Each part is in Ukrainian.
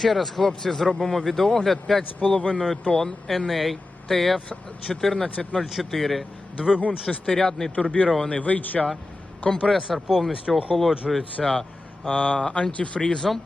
Ще раз, хлопці, зробимо відеогляд. 5,5 тонн NA TF 1404. Двигун шестирядний турбірований вейча. Компресор повністю охолоджується а, антифрізом.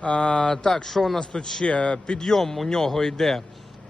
А, так, що у нас тут ще? Підйом у нього йде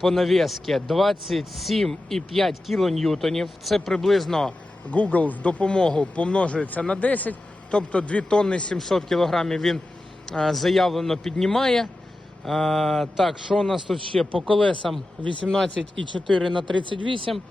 по навіски 27,5 кілоньютонів. Це приблизно Google з допомогою помножується на 10, тобто 2 тонни 700 кілограмів він заявлено піднімає. Е, Так, що у нас тут ще? По колесам 18,4 на 38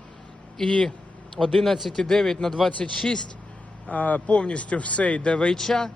і 11,9 на 26. Е, Повністю все йде вейча.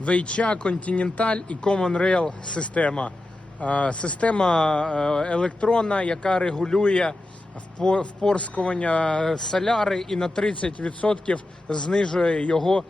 Вейча, Continental і Common Rail система. Е, Система е, електронна, яка регулює впорскування соляри і на 30% знижує його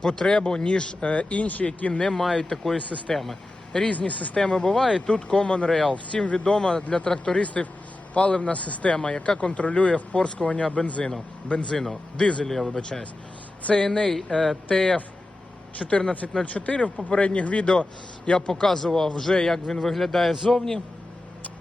потребу, ніж е, інші, які не мають такої системи. Різні системи бувають. Тут Common Rail. Всім відома для трактористів паливна система, яка контролює впорскування бензину, бензину, дизелю, я вибачаюсь. Це е, TF 1404 в попередніх відео я показував вже, як він виглядає ззовні.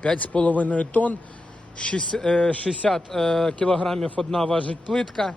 5,5 тонн, е, 60 е, кілограмів одна важить плитка.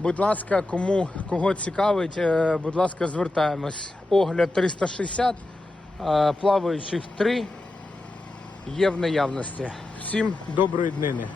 Будь ласка, кому кого цікавить, е, будь ласка, звертаємось. Огляд 360, е, плаваючих три є в наявності. Всім доброї днини.